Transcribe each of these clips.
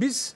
biz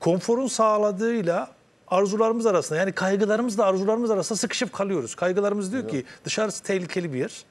konforun sağladığıyla arzularımız arasında yani kaygılarımızla arzularımız arasında sıkışıp kalıyoruz. Kaygılarımız diyor ki dışarısı tehlikeli bir yer.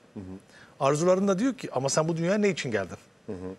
Arzuların da diyor ki ama sen bu dünyaya ne için geldin?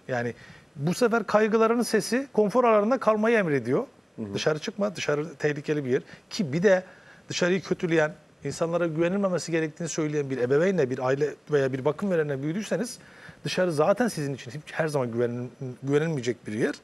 Yani bu sefer kaygılarının sesi konfor alanında kalmayı emrediyor. Dışarı çıkma, dışarı tehlikeli bir yer. Ki bir de dışarıyı kötüleyen, insanlara güvenilmemesi gerektiğini söyleyen bir ebeveynle, bir aile veya bir bakım verenle büyüdüyseniz dışarı zaten sizin için hiç her zaman güven, güvenilmeyecek bir yer.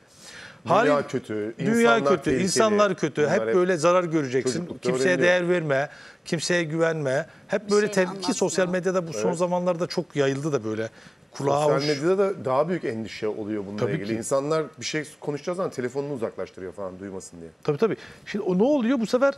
Dünya Hali- kötü, Dünya insanlar kötü, tehlikeli. insanlar kötü. Bunlar hep hep böyle zarar göreceksin. Kimseye öğreniliyor. değer verme, kimseye güvenme. Hep böyle şey tehlike sosyal medyada bu son Evet. zamanlarda çok yayıldı da böyle kulağa Sosyal hoş. medyada da daha büyük endişe oluyor bununla Tabii ilgili. ki. İnsanlar bir şey konuşacağı zaman telefonunu uzaklaştırıyor falan duymasın diye. Tabii tabii. Şimdi o ne oluyor bu sefer?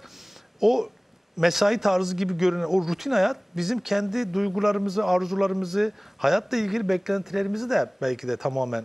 O mesai tarzı gibi görünen o rutin hayat bizim kendi duygularımızı, arzularımızı, hayatla ilgili beklentilerimizi de belki de tamamen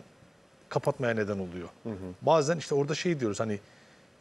kapatmaya neden oluyor. Bazen işte orada şey diyoruz hani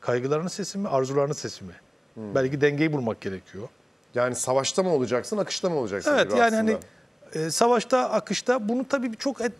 kaygılarının sesi mi, arzularının sesi mi? Belki dengeyi bulmak gerekiyor. Yani savaşta mı olacaksın, akışta mı olacaksın? Evet yani aslında. hani e, savaşta, akışta bunun tabii çok et,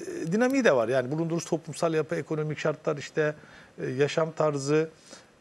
e, dinamiği de var. Yani bulunduğunuz toplumsal yapı, ekonomik şartlar, işte e, yaşam tarzı,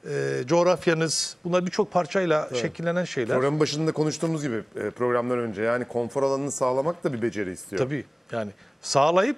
e, coğrafyanız bunlar birçok parçayla şekillenen şeyler. Programın başında konuştuğumuz gibi e, programdan önce yani konfor alanını sağlamak da bir beceri istiyor. Tabii yani sağlayıp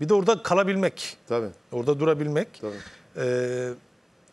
bir de orada kalabilmek, Tabii. orada durabilmek. Tabii. Ee,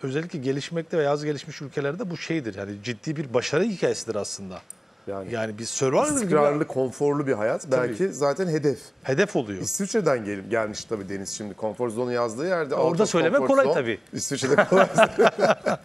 özellikle gelişmekte ve az gelişmiş ülkelerde bu şeydir. Yani ciddi bir başarı hikayesidir aslında. Yani, Yani bir survivor gibi istikrarlı, konforlu bir hayat belki zaten hedef. hedef oluyor. İsviçre'den gel, gelmiş tabii Deniz şimdi konfor zonu yazdığı yerde. Orada söyleme kolay zone. tabii. İsviçre'de kolay.